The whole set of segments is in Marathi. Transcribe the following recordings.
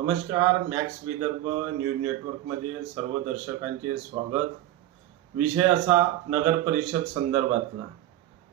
नमस्कार मॅक्स विदर्भ न्यूज नेटवर्कमध्ये सर्व दर्शकांचे स्वागत. विषय असा नगर परिषद संदर्भातला.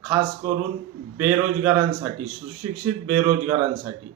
खास करून बेरोजगारांसाठी सुशिक्षित बेरोजगारांसाठी.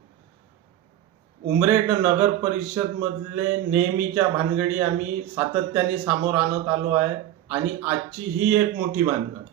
उमरेड नगर परिषदमधले नेहमीच्या भानगडी आम्ही सातत्याने सामोर आणत आलो आहे आणि आजची ही एक मोठी भानगड.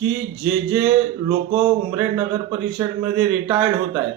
की जे जे लोक उमरेड नगर परिषदमध्ये रिटायर्ड होत आहेत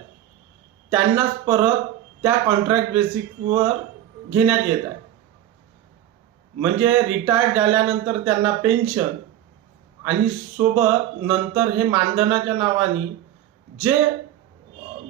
त्यांनाच परत त्या कॉन्ट्रॅक्ट बेसिकवर घेण्यात येत आहे. म्हणजे रिटायर्ड झाल्यानंतर त्यांना पेन्शन आणि सोबत नंतर हे मानधनाच्या नावाने जे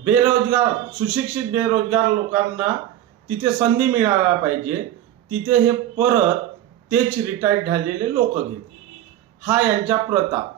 बेरोजगार सुशिक्षित बेरोजगार लोकांना तिथे संधी मिळायला पाहिजे तिथे हे परत तेच रिटायर्ड झालेले लोक घेत हा यांच्या प्रताप.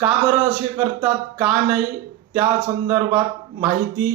का बरं असे करतात का नाही त्या संदर्भात माहिती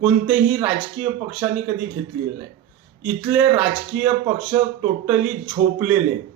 कोणतेही राजकीय पक्षाने कधी घेतलेलं नाही. इथले राजकीय पक्ष टोटली झोपलेले.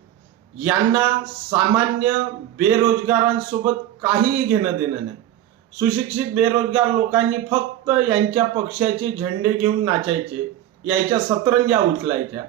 यांना सामान्य बेरोजगारांसोबत काहीही घेणं देणं नाही. सुशिक्षित बेरोजगार लोकांनी फक्त यांच्या पक्षाचे झेंडे घेऊन नाचायचे यायच्या सतरंजा उचलायच्या.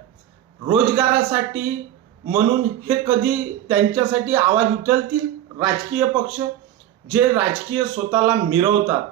रोजगारासाठी म्हणून हे कधी त्यांच्यासाठी आवाज उचलतील? राजकीय पक्ष जे राजकीय स्वतःला मिरवतात.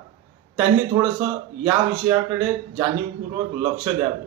त्यांनी थोडंसं या विषयाकडे जाणीवपूर्वक लक्ष द्यावे.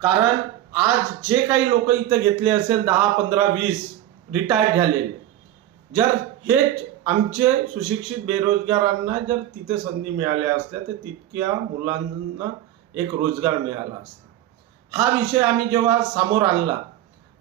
कारण आज जे काही लोक इथं घेतले असेल दहा पंधरा वीस रिटायर्ड झालेले. जर हेच आमचे सुशिक्षित बेरोजगारांना जर तिथे संधी मिळाल्या असत्या तर तितक्या मुलांना एक रोजगार मिळाला असता. हा विषय आम्ही जेव्हा समोर आणला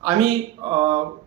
आम्ही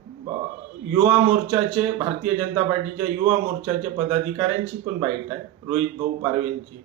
ब- युवा मोर्चाचे भारतीय जनता पार्टीच्या युवा मोर्चाचे पदाधिकाऱ्यांची पण बाईट आहे. रोहित भाऊ पारवेंची.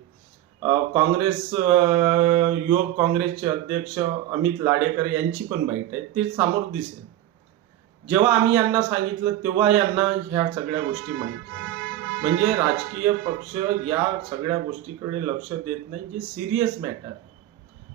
काँग्रेस युवक काँग्रेसचे अध्यक्ष अमित लाडेकर यांची पण बाईट आहे. ते समोर दिसेल. जेव्हा आम्ही यांना सांगितलं तेव्हा यांना ह्या सगळ्या गोष्टी माहीत म्हणजे राजकीय पक्ष या सगळ्या गोष्टीकडे लक्ष देत नाही जे सिरियस मॅटर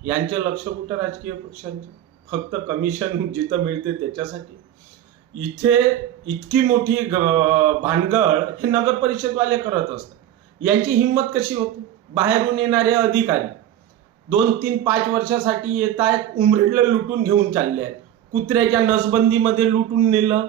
यांचे लक्ष कुठं राजकीय पक्षांचे? फक्त कमिशन जिथं मिळते त्याच्यासाठी. इथे इतकी मोठी भानगड हे नगर परिषदवाले करत असतात. यांची हिंमत कशी होते? बाहेरून येणारे अधिकारी दोन तीन पाच वर्षासाठी येत आहेत उमरेडला लुटून घेऊन चालले आहेत. कुत्र्याच्या नसबंदीमध्ये लुटून नेलं.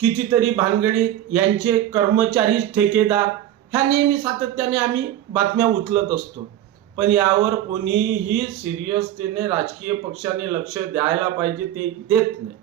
कितीतरी भानगडीत यांचे कर्मचारी ठेकेदार ह्या नेहमी सातत्याने आम्ही बातम्या उचलत असतो. पण यावर कोणीही सिरियसतेने राजकीय पक्षाने लक्ष द्यायला पाहिजे ते देत नाही.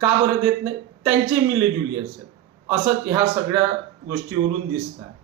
का बरं देत नाही? त्यांची मिलेजुली असेल असंच ह्या सगळ्या गोष्टीवरून दिसत आहे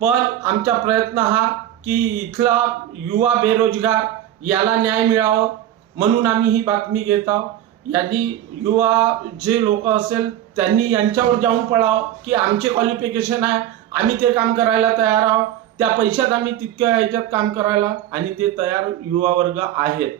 पण आमचा प्रयत्न हा की इथला युवा बेरोजगार याला न्याय मिळावं म्हणून आम्ही ही बातमी घेत आहोत. यांनी युवा जे लोक असेल त्यांनी यांच्यावर जाऊन पळावं की आमचे क्वालिफिकेशन आहे आम्ही ते काम करायला तयार आहोत. त्या पैशात आम्ही तितक्या ह्याच्यात काम करायला आणि ते तयार युवा वर्ग आहेत.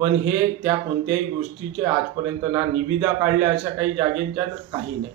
पण हे त्या कोणत्याही गोष्टीचे आजपर्यंत ना निविदा काढल्या अशा काही जागेंच्या काही नाही.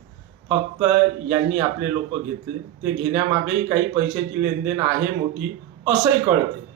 फक्त यांनी आपले लोक घेतले. ते घेण्यामागेही काही पैशाची लेनदेन आहे मोठी असंही कळते.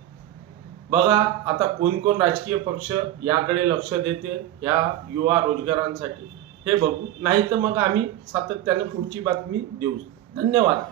बघा आता कोण कोण राजकीय पक्ष याकडे लक्ष देते या युवा रोजगारांसाठी. हे बघू. नाही तर मग आम्ही सातत्याने पुढची बातमी देऊ. धन्यवाद.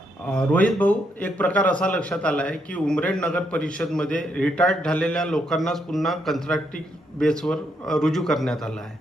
रोहित भाऊ एक प्रकार असा लक्षात आला आहे की उमरेड नगर परिषदमध्ये रिटायर्ड झालेल्या लोकांनाच पुन्हा कंत्राटी बेसवर रुजू करण्यात आला आहे.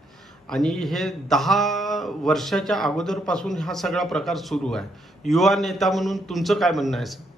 आणि हे दहा वर्षाच्या अगोदरपासून हा सगळा प्रकार सुरू आहे. युवा नेता म्हणून तुमचं काय म्हणणं आहे सर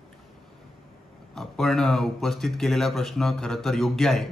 आपण उपस्थित केलेला प्रश्न खरं तर योग्य आहे.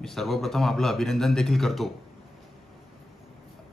मी सर्वप्रथम आपलं अभिनंदन देखील करतो.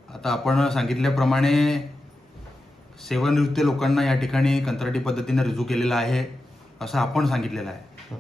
आता आपण सांगितल्याप्रमाणे सेवानिवृत्त लोकांना या ठिकाणी कंत्राटी पद्धतीने रुजू केलेला आहे असं आपण सांगितलेलं आहे.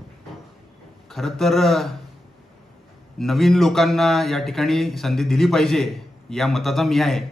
खरं तर नवीन लोकांना या ठिकाणी संधी दिली पाहिजे या मताचा मी आहे.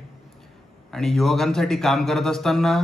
आणि युवकांसाठी काम करत असताना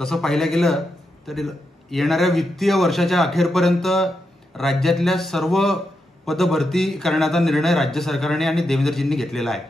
तसं पाहिलं गेलं तर येणाऱ्या वित्तीय वर्षाच्या अखेरपर्यंत राज्यातल्या सर्व पदभरती करण्याचा निर्णय राज्य सरकारने आणि देवेंद्रजींनी घेतलेला आहे.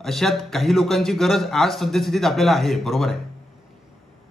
अशात काही लोकांची गरज आज सद्यस्थितीत आपल्याला आहे बरोबर आहे.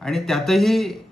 आणि त्यातही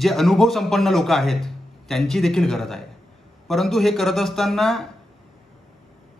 जे अनुभव संपन्न लोक आहेत त्यांची देखील गरज आहे. परंतु हे करत असताना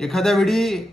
एखाद्या वेळी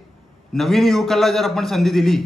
नवीन युवकाला जर आपण संधी दिली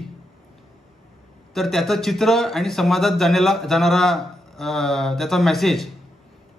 तर त्याचं चित्र आणि समाजात जाण्याला जाणारा त्याचा मेसेज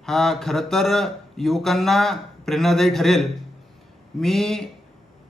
हा खरं तर युवकांना प्रेरणादायी ठरेल. मी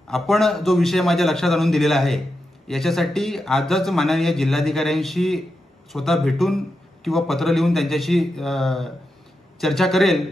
आपण जो विषय माझ्या लक्षात आणून दिलेला आहे याच्यासाठी आजच माननीय जिल्हाधिकाऱ्यांशी स्वतः भेटून किंवा पत्र लिहून त्यांच्याशी चर्चा करेल.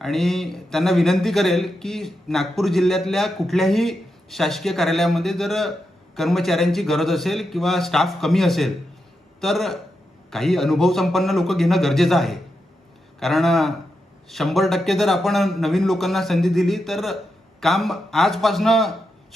आणि त्यांना विनंती करेल की नागपूर जिल्ह्यातल्या कुठल्याही शासकीय कार्यालयामध्ये जर कर्मचाऱ्यांची गरज असेल किंवा स्टाफ कमी असेल तर काही अनुभव संपन्न लोक घेणं गरजेचं आहे. कारण शंभर टक्के जर आपण नवीन लोकांना संधी दिली तर काम आजपासनं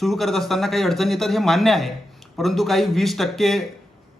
सुरू करत असताना काही अडचणी येतात हे मान्य आहे. परंतु काही वीस टक्के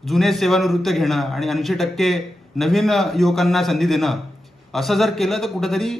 जुने सेवानिवृत्त घेणं आणि ऐंशी टक्के नवीन युवकांना संधी देणं असं जर केलं तर कुठंतरी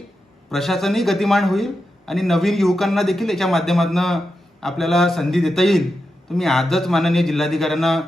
प्रशासनही गतिमान होईल आणि नवीन युवकांना देखील याच्या माध्यमातून आपल्याला संधी देता येईल. तर मी आजच माननीय जिल्हाधिकाऱ्यांना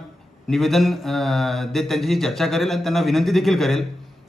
निवेदन देत त्यांच्याशी चर्चा करेल आणि त्यांना विनंती देखील करेल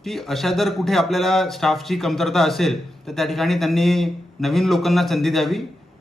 की अशा जर कुठे आपल्याला स्टाफची कमतरता असेल तर त्या ठिकाणी त्यांनी नवीन लोकांना संधी द्यावी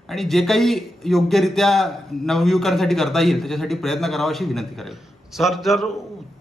आणि जे काही योग्यरित्या नवयुवकांसाठी करता येईल त्याच्यासाठी प्रयत्न करावा अशी विनंती करेल. सर जर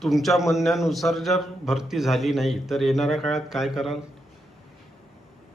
तुमच्या म्हणण्यानुसार जर भरती झाली नाही तर येणाऱ्या काळात काय कराल?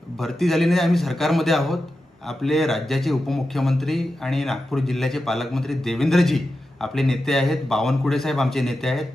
भरती झाली नाही आम्ही सरकारमध्ये आहोत. आपले राज्याचे उपमुख्यमंत्री आणि नागपूर जिल्ह्याचे पालकमंत्री देवेंद्रजी आपले नेते आहेत. बावनकुळे साहेब आमचे नेते आहेत.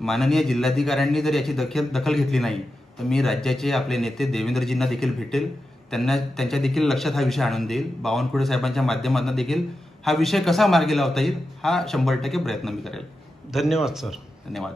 माननीय जिल्हाधिकाऱ्यांनी जर याची दखल दखल घेतली नाही तर मी राज्याचे आपले नेते देवेंद्रजींना देखील भेटेल. त्यांना त्यांच्या देखील लक्षात हा विषय आणून देईल. बावनकुळे साहेबांच्या माध्यमातून देखील हा विषय कसा मार्गी लावता येईल हा शंभर टक्के प्रयत्न मी करेल. धन्यवाद सर. धन्यवाद.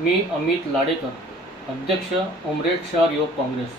मी अमित लाडेकर अध्यक्ष उमरेड शहर युवक काँग्रेस.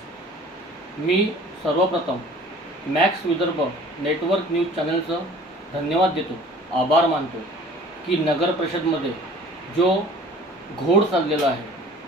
मी सर्वप्रथम मॅक्स विदर्भ नेटवर्क न्यूज चॅनलचं धन्यवाद देतो आभार मानतो की नगर परिषदमध्ये जो घोड चाललेला आहे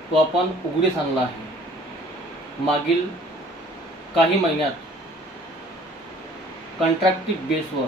तो आपण उघडीस आणला आहे. मागील काही महिन्यात कॉन्ट्रॅक्टिव्ह बेसवर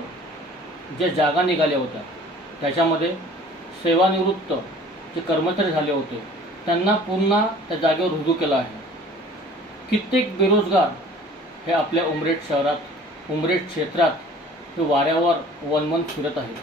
ज्या जागा निघाल्या होत्या त्याच्यामध्ये सेवानिवृत्त जे कर्मचारी झाले होते त्यांना पुन्हा त्या जागेवर रुजू केलं आहे. कित्येक बेरोजगार हे आपल्या उमरेड शहरात उमरेड क्षेत्रात हे वाऱ्यावर वनवन फिरत आहेत.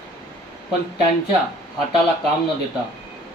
पण त्यांच्या हाताला काम न देता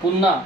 पुन्हा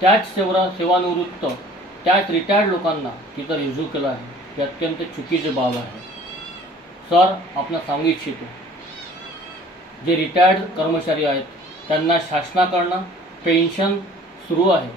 त्याच सेवा सेवानिवृत्त त्याच रिटायर्ड लोकांना तिथं रिझू केलं आहे. हे अत्यंत चुकीची बाब आहे. सर आपण सांगू इच्छितो जे रिटायर्ड कर्मचारी आहेत त्यांना शासनाकडनं पेन्शन सुरू आहे.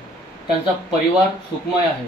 त्यांचा परिवार सुखमय आहे.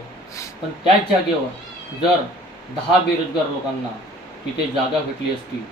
पण त्याच जागेवर जर दहा बेरोजगार लोकांना तिथे जागा भेटली असती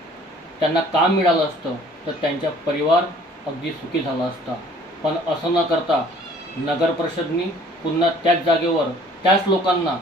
त्यांना काम मिळालं असतं तर त्यांचा परिवार अगदी सुखी झाला असता. पण असं न करता नगर परिषदनी पुन्हा त्याच जागेवर त्याच लोकांना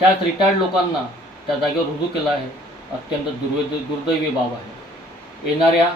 त्याच रिटायर्ड लोकांना त्या जागेवर रुजू केला आहे. अत्यंत दुर्वै दुर्दैवी बाब आहे. येणाऱ्या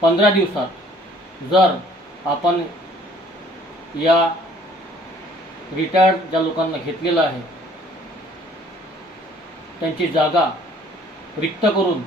पंधरा दिवसात जर आपण या रिटायर्ड ज्या लोकांना घेतलेलं आहे त्यांची जागा रिक्त करून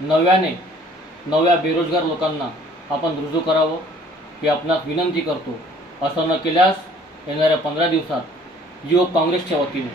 नव्याने नव्या बेरोजगार लोकांना आपण रुजू करावं ही आपणास विनंती करतो. असं न केल्यास येणाऱ्या पंधरा दिवसात युवक काँग्रेसच्या वतीने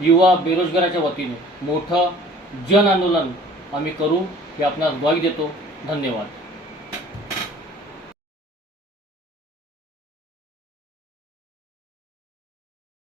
युवा बेरोजगाराच्या वतीने मोठं जन आंदोलन आम्ही करू हे आपणास ग्वाही देतो. धन्यवाद.